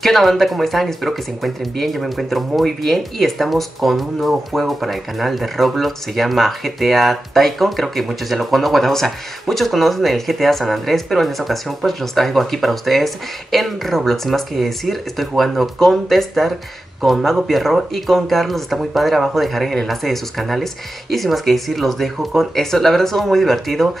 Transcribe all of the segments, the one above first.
¿Qué onda banda? ¿Cómo están? Espero que se encuentren bien, yo me encuentro muy bien y estamos con un nuevo juego para el canal de Roblox, se llama GTA Tycoon, creo que muchos ya lo conocen, bueno, o sea, muchos conocen el GTA San Andrés, pero en esta ocasión pues los traigo aquí para ustedes en Roblox, sin más que decir, estoy jugando con Testar, con Mago Pierro y con Carlos. Está muy padre. Abajo dejaré el enlace de sus canales. Y sin más que decir, los dejo con eso. La verdad, estuvo muy divertido.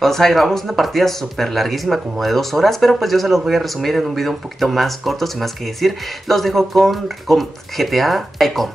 O sea, grabamos una partida súper larguísima, como de dos horas. Pero pues yo se los voy a resumir en un video un poquito más corto, sin más que decir. Los dejo con, con GTA Icon.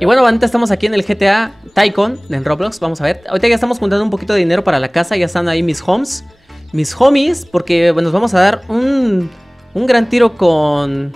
Y bueno, ahorita estamos aquí en el GTA Tycoon en Roblox. Vamos a ver. Ahorita ya estamos juntando un poquito de dinero para la casa. Ya están ahí mis homes. Mis homies. Porque nos vamos a dar un, un gran tiro con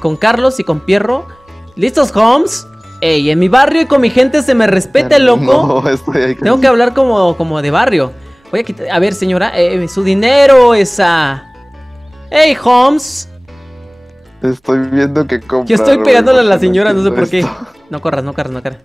con Carlos y con Pierro. ¿Listos, Holmes? Ey, en mi barrio y con mi gente se me respete, loco. No, estoy ahí Tengo que hablar como, como de barrio. Voy a quitar. A ver, señora, eh, su dinero esa. Ey, Holmes. Estoy viendo que compra. Yo estoy pegándole a la señora, no sé por qué. No corras, no corras, no corras.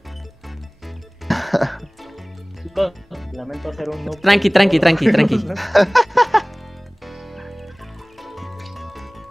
Lamento hacer un Tranqui, tranqui, tranqui, tranqui.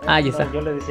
Ah, ya está.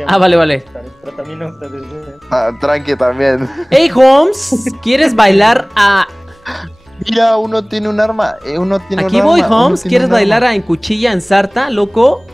ah, vale, vale. Pero también ustedes. Ah, tranqui también. Hey, Holmes, ¿quieres bailar a Mira, uno tiene un arma, eh, uno tiene Aquí voy, Holmes. ¿Quieres bailar a en cuchilla, en sarta, loco?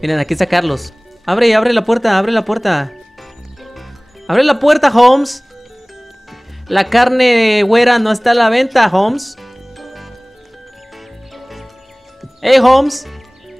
Miren, aquí está Carlos. Abre, abre la puerta, abre la puerta. Abre la puerta, Holmes. La carne güera no está a la venta, Holmes. Hey, Holmes.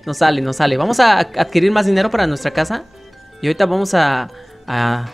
No sale, no sale. Vamos a adquirir más dinero para nuestra casa. Y ahorita vamos a... a...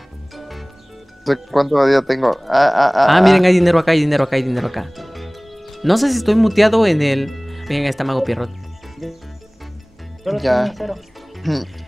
¿Cuánto día tengo? Ah, ah, ah, ah, miren, hay dinero acá, hay dinero acá, hay dinero acá. No sé si estoy muteado en el... Miren, está Mago Pierrot. Ya.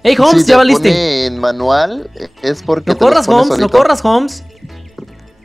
Hey, Holmes, ya valiste. en manual es porque. No corras, Holmes, no corras, Holmes.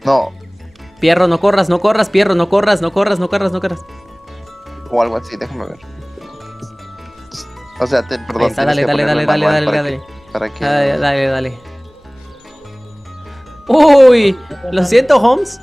No. Pierro, no corras, no corras, Pierro, no corras, no corras, no corras, no corras. O algo así, déjame ver. O sea, te, perdón. dale, dale, dale, dale, dale, dale. Para que... Dale, dale, dale. Uy, lo siento, Holmes.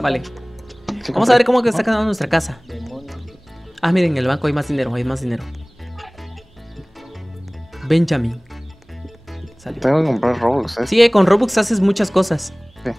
Vale. Vamos a ver cómo está quedando nuestra casa. Ah, miren, en el banco hay más dinero, hay más dinero. Benjamin. Tengo que comprar Robux, ¿eh? Sí, con Robux haces muchas cosas. Sí.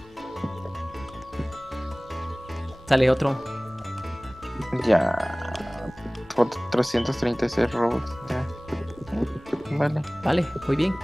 Sale otro. Ya. 336 Robux. Vale. Vale, muy bien.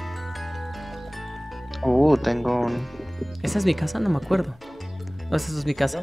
Uh, tengo un. ¿Esa es mi casa? No me acuerdo. No, esa es mi casa.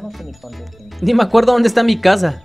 ni, me acuerdo dónde está mi casa.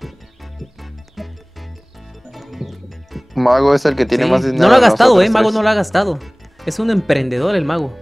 Mago es el que tiene más dinero. No lo ha gastado, eh. Mago no lo ha gastado. Es un emprendedor el mago.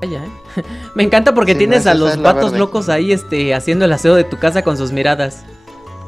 Vaya, eh. me encanta porque tienes a los vatos locos ahí este, haciendo el aseo de tu casa con sus miradas.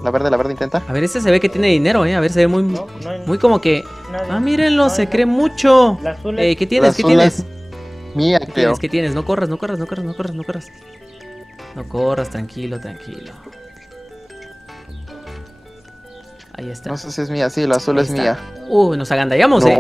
La verde, la verde intenta. A ver, ese se ve que tiene dinero, ¿eh? A ver, se ve muy, muy como que... ah, mírenlo, se cree mucho. Eh, ¿Qué tienes? ¿Qué tienes? Mía, ¿Qué tienes? ¿Qué tienes? No corras, no corras, no corras, no corras, no corras. No corras, tranquilo, tranquilo. Ahí está. No sé si es mía, sí, la azul es mía. Uh, nos agandallamos, ¿eh?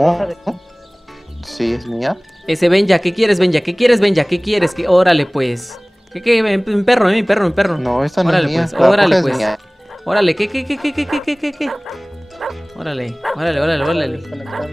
Sí, es mía. Ese Benja, ¿qué quieres, Benja? ¿Qué quieres, Benja? ¿Qué quieres? ¿Qué? Órale, pues. ¿Qué, qué? Mi perro, eh, mi perro, mi perro. No, esta no Órale, es mía. Pues, órale, pues. Órale, ¿qué, qué, qué, qué, qué, qué, qué, qué? Órale, órale, órale, órale.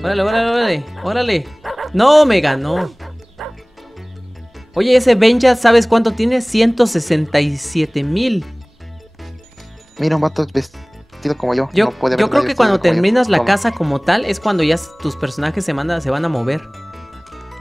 Órale, órale, órale. Órale. No, me ganó. Oye, ese Benja, ¿sabes cuánto tiene? 167 mil. Mira, un vato vestido como yo. Yo, yo creo que cuando terminas la casa como tal es cuando ya tus personajes se, manda, se van a mover.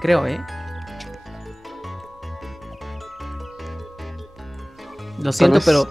Creo, ¿eh? Lo siento, pero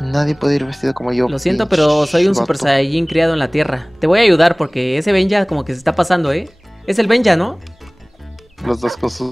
Nadie puede ir vestido como yo. Lo siento, pero soy un Super Saiyajin criado en la Tierra. Te voy a ayudar porque ese Benja como que se está pasando, ¿eh? Es el Benja, ¿no? Los dos cosas.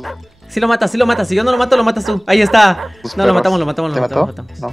Sí lo matas, sí lo matas. Si yo no lo mato, lo matas tú. Ahí está. no, lo matamos, lo matamos, lo matamos. No.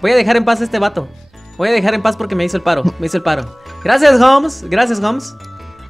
Voy a dejar en paz a este vato. Voy a dejar en paz porque me hizo el paro. Me hizo el paro. Gracias, Holmes. Gracias, Holmes.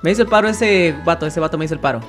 Me hizo el paro ese vato. Ese vato me hizo el paro.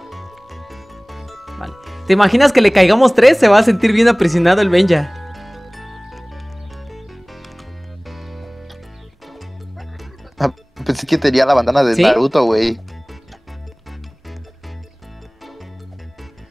Vale. ¿Te imaginas que le caigamos tres? Se va a sentir bien aprisionado el Benja. Pensé que tenía la bandana de Naruto, güey.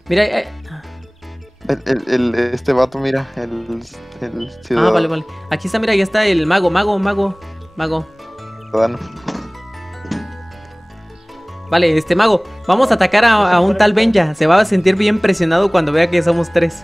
Mira, eh. el, el, este vato, mira, el, el ciudadano. Ah, vale, vale. Aquí está, mira, ya está el mago, mago, mago, mago. Ciudadano. Vale, este mago, vamos a atacar a, a un tal Benja. Se va a sentir bien presionado cuando vea que somos tres.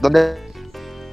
¿Dónde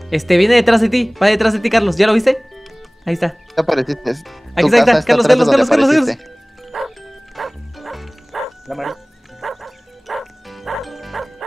Este viene detrás de ti, va detrás de ti, Carlos. ¿Ya lo viste? Ahí está. apareciste? Aquí está, está. Carlos, Carlos, Carlos, Carlos, apareciste. La amarilla.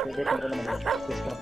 Sí, voy a comprar la amarilla. Sí, espera.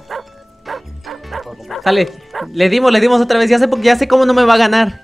Sale. Le dimos, le dimos otra vez. Ya sé, ya sé cómo no me va a ganar.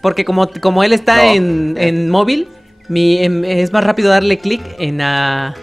Porque como, como él está No. en, en móvil, mi, em, es más rápido darle clic en la,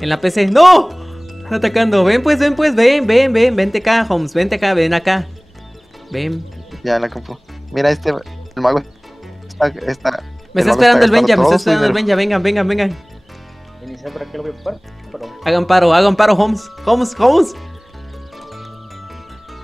en la PC. ¡No! Está atacando. Ven pues, ven pues, ven, ven, ven. Vente acá, Holmes. Vente acá, ven acá. Ven. Ya la compro. Mira, este, el mago está, está Me está esperando el Benja, me está esperando el. Benja. Vengan, vengan, vengan. Iniciar por aquí lo voy a ocupar. Pero Hagan paro, hagan paro, Holmes. Holmes, Holmes.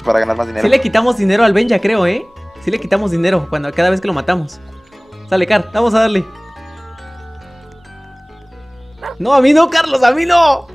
para ganar más dinero. Sí le quitamos dinero al Benja, creo, ¿eh? Sí le quitamos dinero cuando, cada vez que lo matamos. Sale, Car, vamos a darle. No, a mí no, Carlos, a mí no.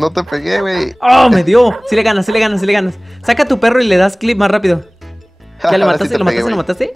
No te pegué, güey. Oh, me dio. Sí le ganas, sí le ganas, sí le ganas. Saca tu perro y le das clip más rápido. ¿Ya le mataste? sí ¿Lo pegué, mataste? ¿Lo mataste?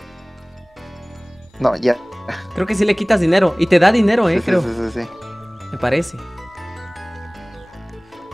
No, ya. Creo que sí le quitas dinero. Y te da dinero, ¿eh? Sí, creo. sí, sí, sí. Me parece. Me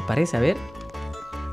parece, a ver.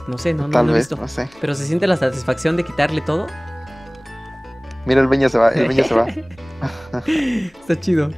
No sé, no, no, Tal no he vez, visto. no sé. Pero se siente la satisfacción de quitarle todo. Mira, el Benja se va, el Benja se va. Está chido.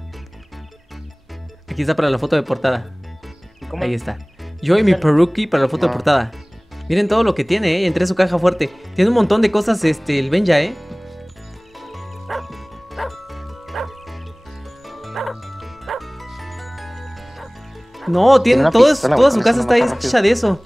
Aquí está para la foto de portada. ¿y cómo? Ahí está. Yo y mi Peruki para la foto de portada. Miren todo lo que tiene, ¿eh? Entré a su caja fuerte. Tiene un montón de cosas, este, el Benja, ¿eh? No, tiene, pistola, toda su casa está hecha de eso.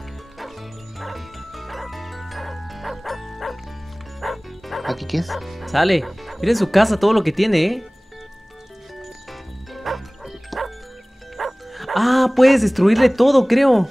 ¿Aquí qué es? Sale. Miren su casa, todo lo que tiene, ¿eh? Puedes destruirle todo, creo.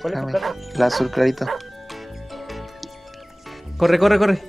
¿Cuál es tu casa? El azul clarito. Corre, corre, corre.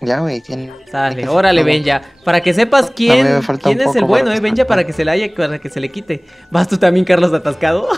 Ya, güey, tiene. Sale, órale. Benja. Para que sepas quién, quién es el bueno, eh, Benja, para que se le haya, para que se le quite. Vas tú también, Carlos, atascado.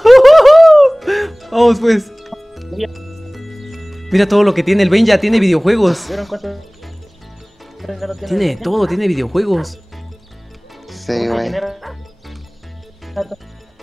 Vamos pues. Mira todo lo que tiene el Benja, tiene videojuegos. ¿Vieron cuánto dinero tiene? Todo, tiene videojuegos. Sí, ¿Cómo güey.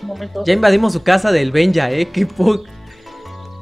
Momento. Ya invadimos su casa del Benja, eh. Qué po...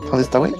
¿Dónde está, güey?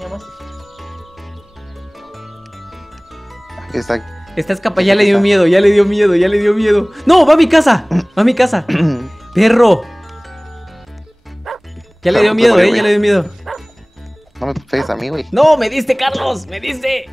Aquí está. Está escapa, ya le dio miedo, ya le dio miedo, ya le dio miedo. ¡No! ¡Va a mi casa! ¡Va a mi casa! ¡Perro! Ya le dio miedo, eh, ya le dio miedo. No me pegues a mí, güey. ¡No! ¡Me diste, Carlos! ¡Me diste!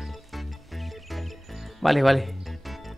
Vale, vale.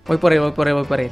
Voy por él, voy por él, voy por él.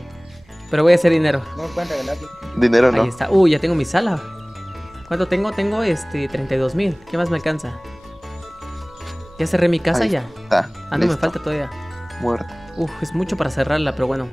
Pero voy a hacer dinero. No me pueden regalar. Dinero no. Ahí está. Uy, ya tengo mi sala. ¿Cuánto tengo? Tengo este 32 mil. ¿Qué más me alcanza? Ya cerré mi casa Ahí ya. Está. Ah, no me falta todavía. Muerto. Uf, es mucho para cerrarla, pero bueno.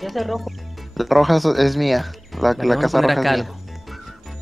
¿Y ese rojo? La roja es- mía. La, casa roja acá es mía.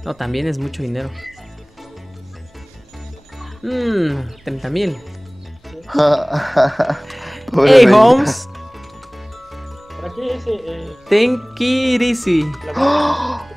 No, también es mucho dinero. Mmm, 30 mil. Hey. Holmes. ¿Para qué ese? Eh, easy.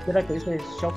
la que dice shop.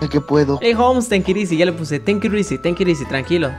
Es que puedo. Hey, Holmes, easy. Ya le puse it easy, tranquilo.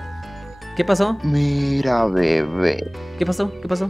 ¿Qué pasó? Mira, bebé. ¿Qué pasó? ¿Qué pasó?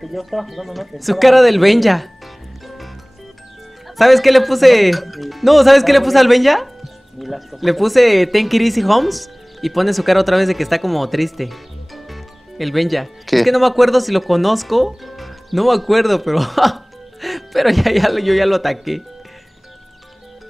Que yo estaba jugando, ¿no? Su cara del Benja. ¿Sabes qué le puse? No, ¿sabes qué le puse al Benja? Le puse Easy Holmes y pone su cara otra vez de que está como triste. El Benja. ¿Qué? Es que no me acuerdo si lo conozco. No me acuerdo, pero. pero ya, ya, lo- yo ya lo ataqué.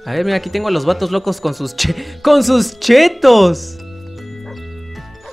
A ver, mira, aquí tengo a los vatos locos con sus che- ¡Con sus chetos!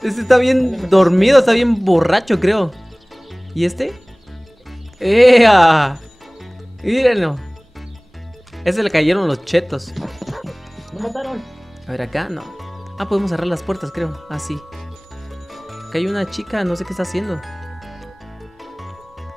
Este está bien dormido, está bien borracho, creo. ¿Y este? ¡Ea! Mírenlo. Ese le cayeron los chetos. Me mataron. A ver, acá no. Ah, podemos cerrar las puertas, creo. Ah, sí. Acá hay una chica, no sé qué está haciendo.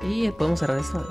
Y podemos cerrar esto.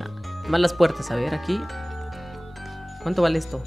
Ah, más las puertas, a ver, aquí. ¿Cuánto vale esto?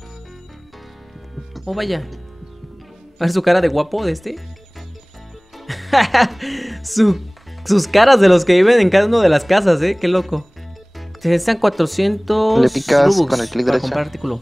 Oh, vaya. A ver su cara de guapo de este. Su- sus caras de los que viven en cada una de las casas, eh. Qué loco. Se necesitan 400 Le picas con el clic para derecho. comprar artículo.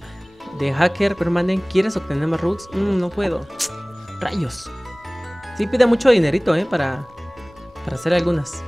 De hacker permanente. ¿Quieres obtener más Robux? Mm, no puedo. Rayos. Sí pide mucho dinerito, eh, para, para hacer algunas.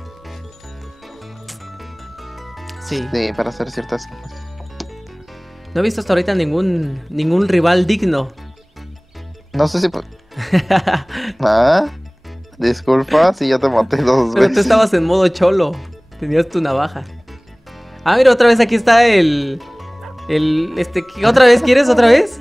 Sí. Sí, para hacer ciertas cosas. No he visto hasta ahorita ningún ningún rival digno. No sé si. ah, disculpa si ya te maté dos Pero veces. tú estabas en modo cholo. Tenías tu navaja. Ah, mira, otra vez aquí está el. El. Este. ¿qué- ¿Otra vez quieres? ¿Otra vez?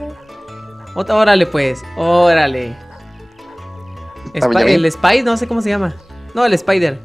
Otra, órale, pues. Órale. Ah, el Spy, no sé cómo se llama. No, el Spider.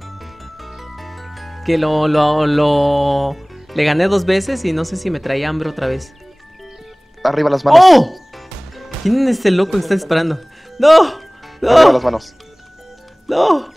Que lo, lo, lo. Le gané dos veces y no sé si me traía hambre otra vez. Arriba las manos. ¡Oh! ¿Quién es este loco que está disparando? ¡No! Arriba ¡No! las manos. ¡No!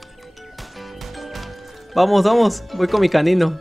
Vamos, vamos. Voy con mi canino.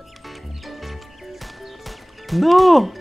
¡No!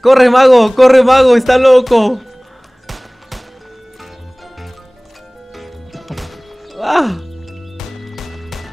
¡Corre, mago! ¡Corre, mago! ¡Está loco!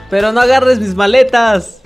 Pero no agarres mis maletas.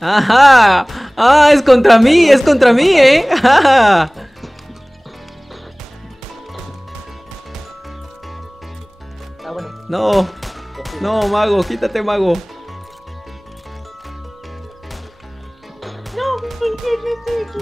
¡Ajá! ¡Ah! Es contra mí, es contra mí, ¿eh? ¡Ah! Ah, bueno. No, no, mago, quítate, mago.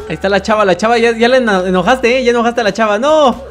Ahí está la chava, la chava, ya, ya la eno- enojaste, ¿eh? Ya enojaste a la chava, ¡no!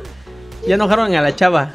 Ya enojaron a la chava.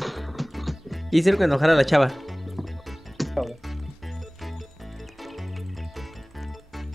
Hicieron que enojara a la chava.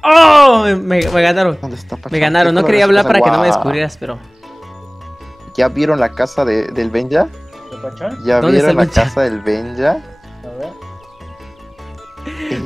¡Oh! Me, me- me ganaron. ¿Dónde está? Me ganaron, no ¿Qué quería hablar para que no me descubrieras, pero... ¿Ya vieron la casa de, del Benja? ¿De Pachón? ¿Ya ¿Dónde está vieron la Benja? casa del Benja? A ver.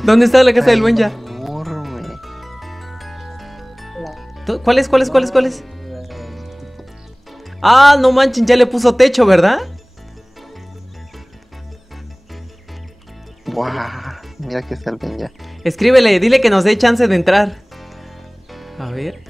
¿Dónde está la casa del buen ya? Enorme. ¿Tú- ¿Cuál es, cuál es, cuál es, cuál es? Ah, no manchen, ya le puso techo, ¿verdad? Mira que está el Benja. Escríbele, dile que nos dé chance de entrar. A ver.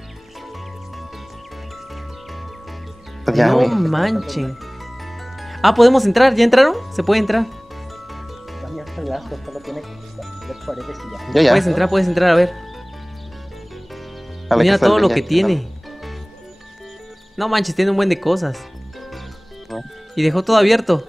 Ya, no güey. manchen. Ah, podemos entrar, ¿ya entraron? ¿Se puede entrar? Ver. Puedes entrar, puedes entrar, a ver. A la Mira todo lo que tiene. No manches, tiene un buen de cosas. Y dejó todo abierto.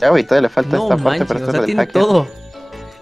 Ya, güey, todavía le falta No esta parte manches, para o sea, tiene hacker. todo.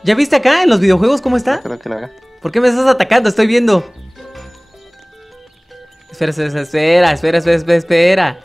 ¿Ya viste acá en los videojuegos cómo está? Creo que lo haga. ¿Por qué me estás atacando? Estoy viendo. Espera, espera, espera, espera, espera, espera, espera.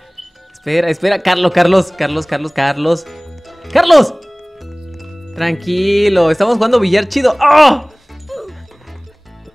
Espera, espera. Carlos, Carlos, Carlos, Carlos, Carlos. ¡Carlos! Tranquilo, estamos jugando billar chido. ¡Oh!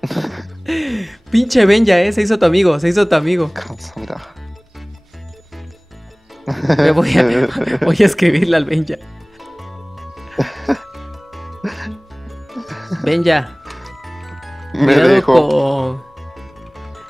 Pinche Benja, eh. Se hizo tu amigo, se hizo tu amigo. Cansa, mira. Me voy a, voy a escribirle al Benja. Benja, Me cuidado dejó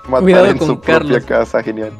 con... matar cuidado en con su Carlos. propia casa, genial.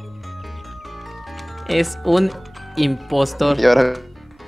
Es un impostor. Y ahora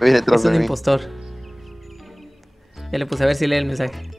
viene Es un mí. impostor. Ya le puse a ver si lee el mensaje.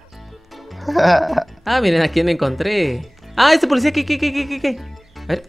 Ah, miren a quién me encontré. Ah, este policía, ¿qué, qué, qué, qué, qué, qué? A ver.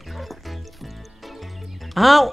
Ah,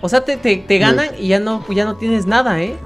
o sea, te, te, te ganan y ya no, ya no tienes nada, ¿eh?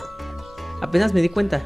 Apenas me di cuenta.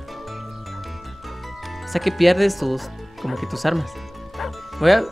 O sea que pierdes tus, como que tus armas. Voy a...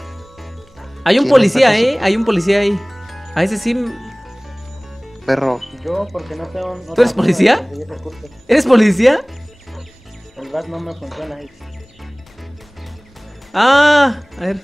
Hay un ¿Quién policía, ¿eh? Hay un policía ahí. A ese sí... Perro, Yo, porque no tengo. ¿Tú eres policía? ¿Eres policía? El gas no me funciona ahí. Ah, a ver.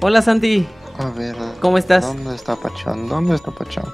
Hola Santi. A ver. ¿Cómo estás? ¿Dónde está Pachón? ¿Dónde está Pachón?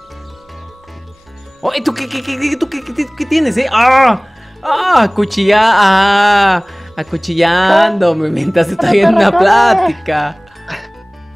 Oye, ¿tú qué, qué, qué, qué- tú qué, qué- qué tienes, eh? ¡Ah! ¡Ah! Acuchilla, ¡Ah! Acuchillándome mientras estoy en una plática.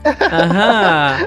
Ajá.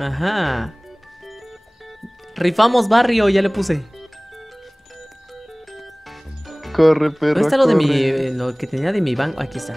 Ajá. Rifamos barrio, ya le puse. Corre, perro. ¿Dónde está lo de mi. corre. eh, lo que tenía de mi banco? Aquí está.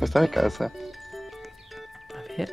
Está mi casa. A ver.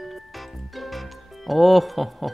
Oh, oh, oh, oh.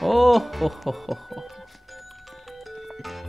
Oh, oh, oh, oh, oh.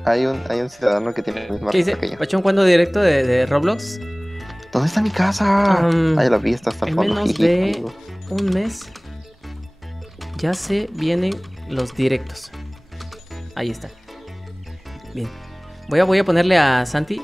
Hay un, hay un ciudadano que tiene el mismo ¿Qué dice? que yo. Pachón, ¿cuándo directo de, de Roblox? ¿Dónde está mi casa? Um, Ahí la vi, está hasta el en fondo. menos de- amigo. Un mes. Ya se vienen los directos. Ahí está. Bien. Voy a, voy a ponerle a Santi.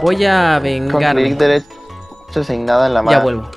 Voy a Con clic derecho sin nada en la mano. Ya vuelvo.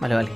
Vale, vale.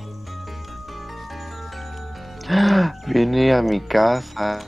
Viene a mi casa.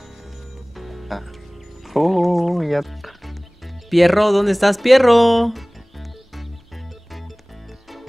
Oh, ya. Pierro, ¿dónde estás, Pierro?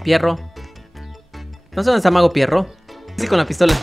Pierro. No sé dónde está Mago Pierro. Sí, con la pistola.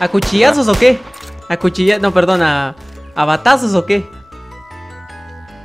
¿A cuchillazos o qué? ¿A cuchillazos? No, perdón, a, a batazos o qué?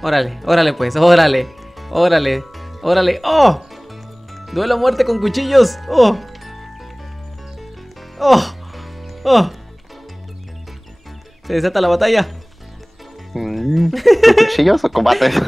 Órale, órale pues, órale, órale, órale. ¡Oh! Duelo a muerte con cuchillos. ¡Oh! ¡Oh! ¡Oh! Se desata la batalla. Mm, ¿con ¿Cuchillos o combates?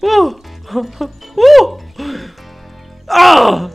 ¡Uh! ¡Uh! ¡Ah!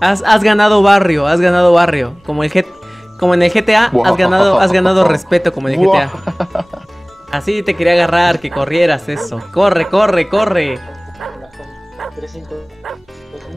Has, has ganado barrio, has ganado barrio. Como, el G- como en el GTA, has ganado, has ganado respeto como en el GTA. Así te quería agarrar, que corrieras eso. Corre, corre, corre.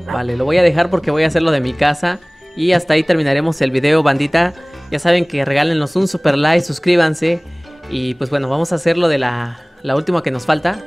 Vale, lo voy a dejar porque voy a hacer lo de mi casa. Y hasta ahí terminaremos el video, bandita. Ya saben que regálenos un super like, suscríbanse. Y pues bueno, vamos a hacer lo de la, la última que nos falta.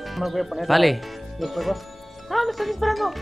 Vale. ¡Ah, me están disparando!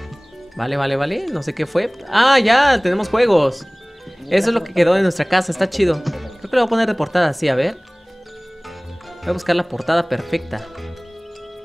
vale, vale, vale. No sé qué fue. Ah, ya, tenemos juegos. Eso es lo que quedó de nuestra casa, está chido. Creo que lo voy a poner de portada, sí, a ver. Voy a buscar la portada perfecta.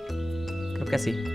Creo que así.